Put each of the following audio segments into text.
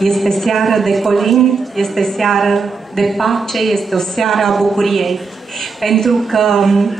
Este seară de colin, este seară de pace, este o seară a bucuriei. Pentru că um,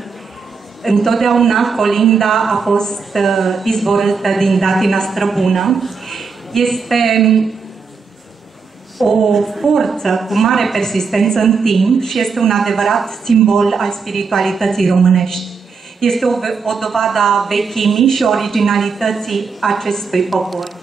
întotdeauna colinda a fost uh, izvorâtă din datina străbună. Este um, o forță cu mare persistență în timp și este un adevărat simbol al spiritualității românești. Este o, o dovadă a vechimii și originalității acestui popor.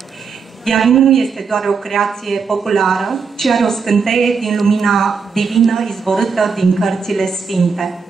Iar nu este doar o creație populară, ci are o scânteie din lumina divină izvorâtă din cărțile sfinte.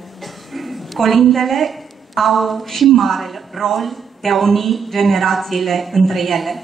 Colindele au și mare rol de a uni generațiile între ele.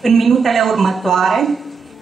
În minutele următoare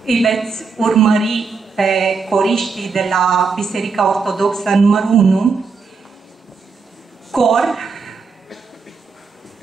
îi veți urmări pe coriștii de la Biserica Ortodoxă numărul 1, cor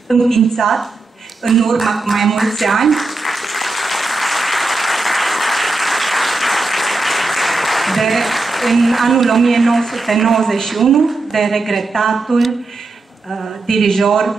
înființat în urmă cu mai mulți ani, de, în anul 1991 de regretatul uh, dirijor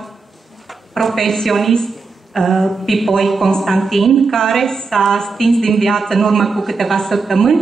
profesionist uh, Pipoi Constantin, care s-a stins din viață în urmă cu câteva săptămâni,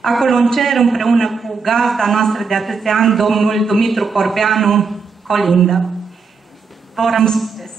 acolo în cer, împreună cu gazda noastră de atâția ani, domnul Dumitru Corbeanu Colindă. Vă urăm succes!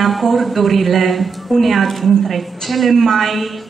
Acordurile uneia dintre cele mai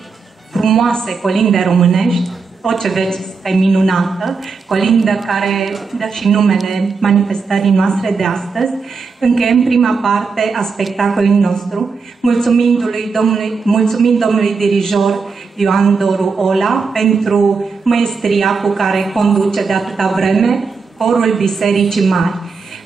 frumoase colinde românești, o ce vezi este minunată, colindă care dă și numele manifestării noastre de astăzi. Încheiem prima parte a spectacolului nostru, mulțumindu-lui domnului, mulțumind domnului dirijor Ioan Doru Ola pentru maestria cu care conduce de atâta vreme corul Bisericii Mari.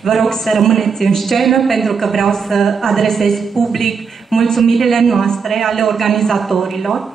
Vă rog să rămâneți în scenă pentru că vreau să adresez public mulțumirile noastre ale organizatorilor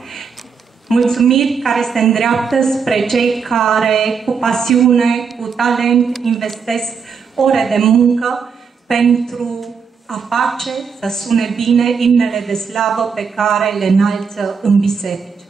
Mulțumiri care se îndreaptă spre cei care cu pasiune, cu talent investesc ore de muncă pentru a face să sune bine imnele de slavă pe care le înalță în biserici.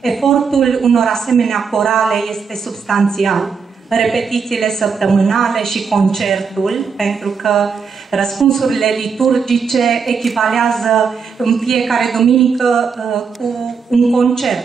Efortul unor asemenea corale este substanțial. Repetițiile săptămânale și concertul, pentru că răspunsurile liturgice echivalează în fiecare duminică uh, cu un concert.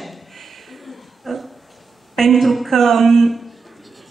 Uh, pentru că um,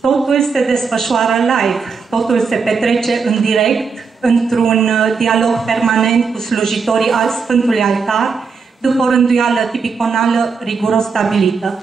totul se desfășoară live, totul se petrece în direct, într-un uh, dialog permanent cu slujitorii al Sfântului Altar, după o rânduială tipiconală riguros stabilită.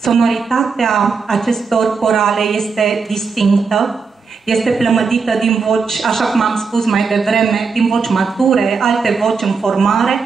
Sonoritatea acestor corale este distinctă, este plămădită din voci, așa cum am spus mai devreme, din voci mature, alte voci în formare,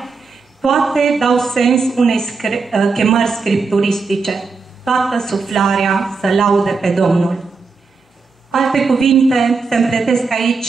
toate dau sens unei scri uh, chemări scripturistice. Toată suflarea să laude pe Domnul. Alte cuvinte se împletesc aici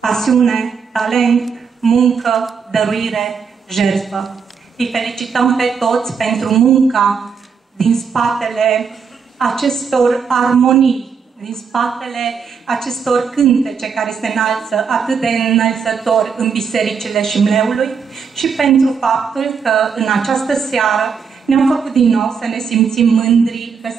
pasiune, talent, muncă, dăruire, jertfă. Îi felicităm pe toți pentru munca din spatele acestor armonii din spatele acestor cântece care se înalță atât de înălțător în bisericile Șimleului și pentru faptul că în această seară ne-am făcut din nou să ne simțim mândri că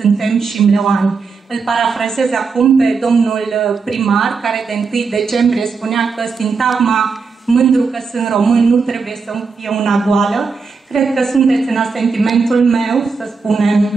suntem șimleoani. Îl parafrazez acum pe domnul primar, care de 1 decembrie spunea că sintagma mândru că sunt român nu trebuie să fie una goală. Cred că sunteți în asentimentul meu, să spunem,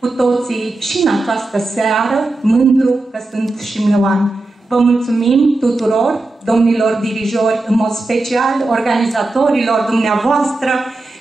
cu toții și în această seară, mândru că sunt șimleoan. Vă mulțumim tuturor, domnilor dirijori, în mod special, organizatorilor dumneavoastră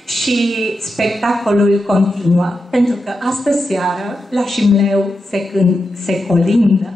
și spectacolul continuă. Pentru că astă seară, la Șimleu, se, când, se colindă.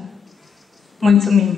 Mulțumim!